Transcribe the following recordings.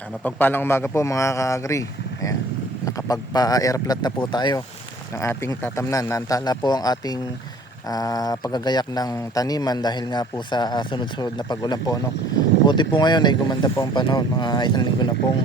Ah, mapagpalang umaga po mga ka-agri. Ayan. Nakapagpa-airplat na po tayo ng ating tatamnan. Naantala po ang ating ah, paggagayak ng taniman dahil nga po sa ah, sunod-sunod na pag-ulan po. No? Buti po ngayon ay gumanda po ang panahon. Mga isang linggo na pong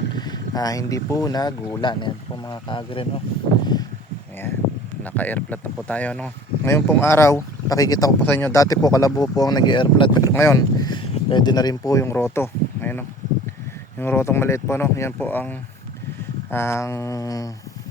ah, hindi po nagulan. Ayan po mga ka-agri. No? Ayan. Naka-airplat na po tayo. No? Ngayon pong araw, pakikita ko po sa inyo. Dati po kalabo po ang nag-airplat. Pero ngayon, pwede na rin po yung roto. Ayan no? Yung rotong maliit po no? Yan po ang ang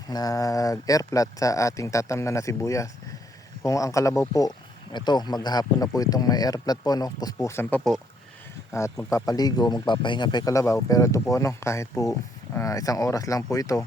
nag airflat sa ating tatamnan na sibuyas kung ang kalabaw po ito maghapon na po itong may airflat po no? Puspusan pa po. At magpapaligo magpapahinga pa yung kalabaw. Pero ito po no? Kahit po ah, isang oras lang po ito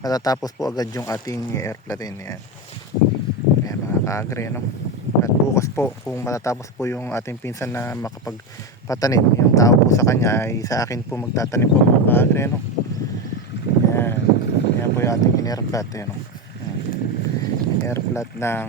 natatapos po agad yung ating airflatin yan yan mga kaagre no at bukas po kung matatapos po yung ating pinsan na makapagpatanim yung tao po sa kanya ay sa akin po magtatanim po mga kaagre no? Yan yan po yung ating in-airflat yan no? In-airflat ng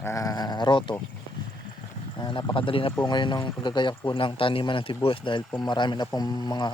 ah, roto. Ah, napakadali na po ngayon ng paggagayak po ng taniman ng sibuyas dahil po marami na pong mga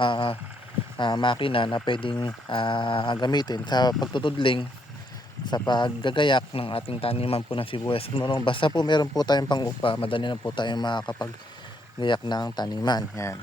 ah, makina na pwedeng ah, gamitin. Sa pagtutudling sa paggagayak ng ating taniman po ng sibuyas. No, basta po meron po tayong pang-upa, madali na po tayong makakapaggayak ng taniman. Yan.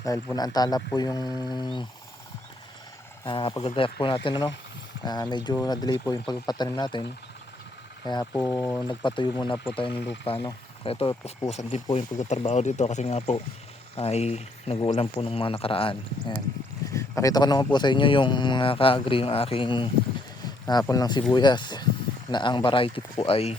Dahil po naantala po yung ah, paggagayak po natin ano, ah, medyo na-delay po yung pagpatanim natin. Kaya po nagpatuyo muna po tayo ng lupa no. Kaya ito puspusan din po yung pagtatrabaho dito kasi nga po ay nag-uulan po ng mga nakaraan. Yan. Nakita ko naman po sa inyo yung mga ka-agree yung aking hapon lang sibuyas na ang variety po ay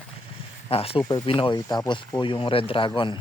ah, Super Pinoy tapos po yung Red Dragon.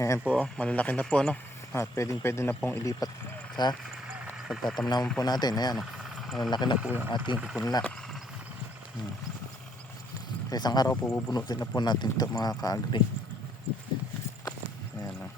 Ayan po, malalaki na po no. At pwedeng pwede na pong ilipat sa pagtatamnaman po natin. Ayan oh. Malalaki na po yung ating punla. Hmm. Sa isang araw po bubunutin na po natin ito mga ka-agri. Ayan oh.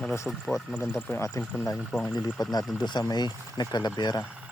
Malusog po at maganda po yung ating punla. Yun po ang ililipat natin doon sa may nagkalabera.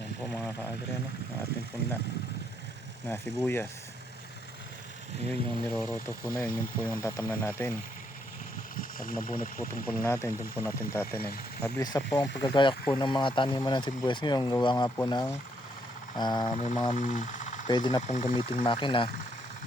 Ayan. Po mga kaagre no? ang ating punla na sibuyas. Yun yung niroroto po na yun. Yun po yung tatamnan natin. Pag nabunot po itong punla natin, doon po natin tatanim. Mabilis na po ang paggagayak po ng mga taniman ng sibuyas ngayon. Gawa nga po ng ah, may mga pwede na pong gamiting makina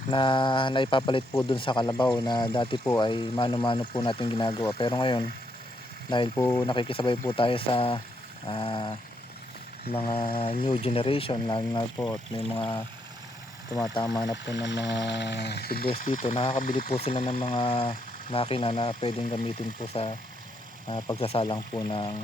na naipapalit po dun sa kalabaw na dati po ay mano-mano po natin ginagawa. Pero ngayon dahil po nakikisabay po tayo sa ah, mga new generation lalo na po at may mga tumatama na po ng mga sibuyas dito nakakabili po sila ng mga makina na pwedeng gamitin po sa ah, pagsasalang po ng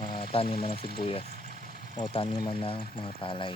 ah, taniman ng sibuyas o taniman ng mga palay.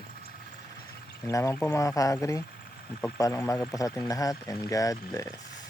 Yun lamang po mga ka-agri ang pagpalang umaga po sa ating lahat and God bless